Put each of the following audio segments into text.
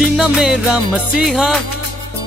जीना मेरा मसीहा,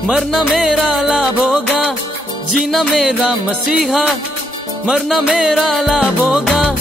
मरना मेरा लाभ होगा। जीना मेरा मसीहा, मरना मेरा लाभ होगा।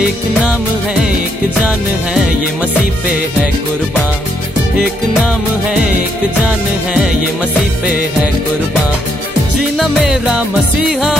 एक नाम है, एक जान है, ये मसीह पे है कुर्बान। एक नाम है, एक जान है, ये मसीह पे है कुर्बान। जीना मेरा मसीहा।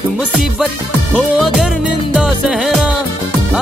दुख मुसीबत हो अगर निंदा सहना।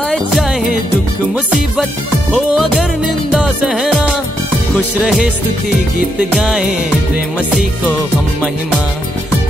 आए चाहे दुख मुसीबत हो अगर निंदा सहना। खुश रहे स्तुति गीत गाए दे मसीह को हम महिमा।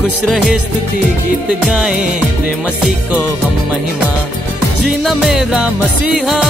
खुश रहे स्तुति गीत गाए दे मसीह को हम महिमा। जीना मेरा मसीहा।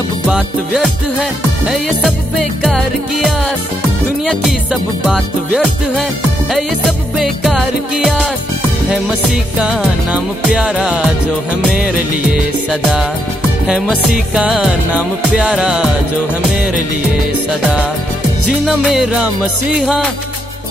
सब बात व्यर्थ है है ये सब बेकार की आस दुनिया की सब बात व्यर्थ है है ये सब बेकार की आस है मसीह का नाम प्यारा जो है मेरे लिए सदा। है मसीह का नाम प्यारा जो है मेरे लिए सदा। जीना मेरा मसीहा,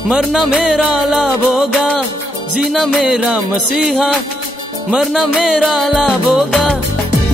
मरना मेरा लाभ होगा। जीना मेरा मसीहा, मरना मेरा लाभ होगा।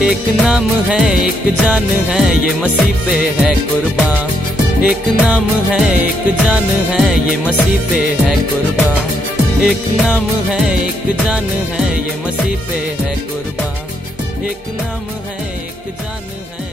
एक नाम है, एक जान है, ये मसीह पे है कुर्बान। एक नाम है, एक जान है, ये मसीह पे है कुर्बान। एक नाम है, एक जान है, ये मसीह पे है कुर्बान। एक नाम है, एक जान है।